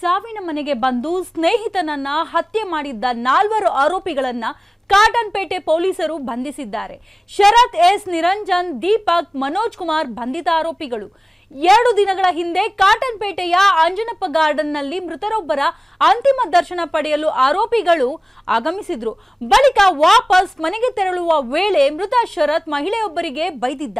ಸಾವಿನ ಮನೆಗೆ ಬಂದು ಸ್ನೇಹಿತನನ್ನ ಹತ್ಯೆ ಮಾಡಿದ್ದ ನಾಲ್ವರು ಆರೋಪಿಗಳನ್ನ ಕಾಟನ್ಪೇಟೆ ಪೊಲೀಸರು ಬಂಧಿಸಿದ್ದಾರೆ. ಶರತ್ ಎಸ್. ನಿರಂಜನ್, ದೀಪಕ್, ಮನೋಜ್ ಕುಮಾರ್ ಬಂಧಿತ ಆರೋಪಿಗಳು. ಎರಡು ದಿನಗಳ ಹಿಂದೆ ಕಾಟನ್ಪೇಟೆಯ ಅಂಜನಪ್ಪ ಗಾರ್ಡನ್ನಲ್ಲಿ ಮೃತರೊಬ್ಬರ ಅಂತಿಮ ದರ್ಶನ ಪಡೆಯಲು ಆರೋಪಿಗಳು ಆಗಮಿಸಿದ್ರು. ಬಳಿಕ ವಾಪಸ್ ಮನೆಗೆ ತೆರಳುವ ವೇಳೆ ಮೃತ ಶರತ್ ಮಹಿಳೆಯೊಬ್ಬರಿಗೆ ಬೈದಿದ್ದ.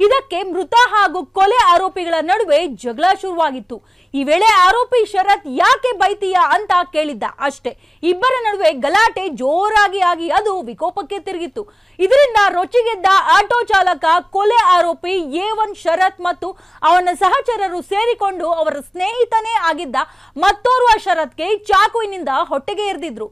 ಇದಕ್ಕೆ ಮೃತ ಹಾಗೂ ಕೊಲೆ ಆರೋಪಿಗಳ ನಡುವೆ ಜಗಳ ಶುರುವಾಗಿತ್ತು. ಈ ವೇಳೆ ಆರೋಪಿ ಶರತ್ ಯಾಕೆ ಬೈತೀಯಾ ಅಂತ ಕೇಳಿದ್ದ ಅಷ್ಟೇ. ಇಬ್ಬರ ನಡುವೆ ಗಲಾಟೆ ಜೋರಾಗಿ ಆಗಿ ಅದು ವಿಕೋಪಕ್ಕೆ ತಿರುಗಿತ್ತು. ಇದರಿಂದ ರೊಚ್ಚಿಗೆದ್ದ ಆಟೋ ಚಾಲಕ, ಕೊಲೆ ಆರೋಪಿ ಎ ಶರತ್ ಮತ್ತು ಅವನ ಸಹಚರರು ಸೇರಿಕೊಂಡು ಅವರ ಸ್ನೇಹಿತನೇ ಆಗಿದ್ದ ಮತ್ತೋರ್ವ ಶರತ್ಗೆ ಚಾಕುವಿನಿಂದ ಹೊಟ್ಟೆಗೆ ಎರೆದಿದ್ರು.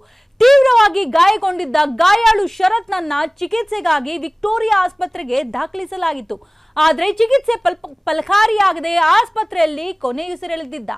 ತೀವ್ರವಾಗಿ ಗಾಯಗೊಂಡಿದ್ದ ಗಾಯಾಳು ಶರತ್ನನ್ನ ಚಿಕಿತ್ಸೆಗಾಗಿ ವಿಕ್ಟೋರಿಯಾ ಆಸ್ಪತ್ರೆಗೆ ದಾಖಲಿಸಲಾಗಿತ್ತು. ಆದರೆ ಚಿಕಿತ್ಸೆ ಫಲ, ಫಲಕಾರಿಯಾಗದೆ ಆಸ್ಪತ್ರೆಯಲ್ಲಿ ಕೊನೆಯುಸಿರೆಳೆದಿದ್ದ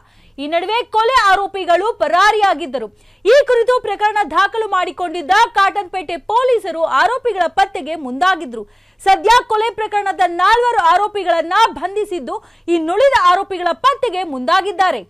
ಈ ನಡುವೆ ಕೊಲೆ ಆರೋಪಿಗಳು ಪರಾರಿಯಾಗಿದ್ದರು. ಈ ಕುರಿತು ಪ್ರಕರಣ ದಾಖಲು ಮಾಡಿಕೊಂಡಿದ್ದ ಕಾಟನ್ಪೇಟೆ ಪೊಲೀಸರು ಆರೋಪಿಗಳ ಪತ್ತೆಗೆ ಮುಂದಾಗಿದ್ರು. ಸದ್ಯ ಕೊಲೆ ಪ್ರಕರಣದ ನಾಲ್ವರು ಆರೋಪಿಗಳನ್ನ ಬಂಧಿಸಿದ್ದು ಇನ್ನುಳಿದ ಆರೋಪಿಗಳ ಪತ್ತೆಗೆ ಮುಂದಾಗಿದ್ದಾರೆ.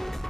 you